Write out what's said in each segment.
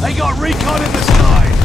They got recon in the sky!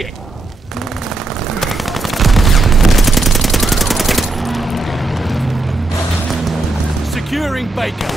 Shit. Securing Baker.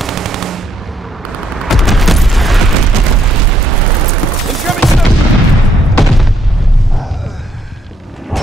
Incoming smoke!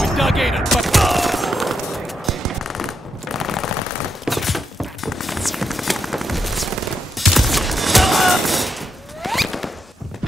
We dug in and fuck.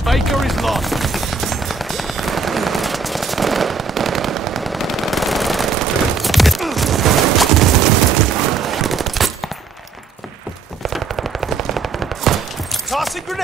Baker is lost.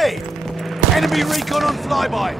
Tossing! Enemy recon on flyby!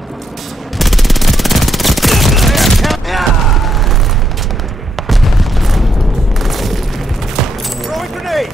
Throwing grenade!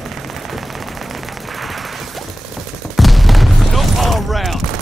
No all round.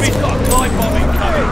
Enemy's got a!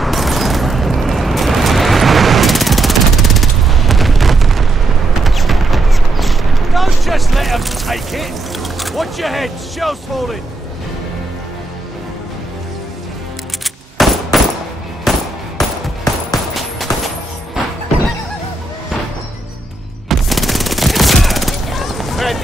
Don't just let them take it! Watch your head, shells falling!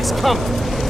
This coming.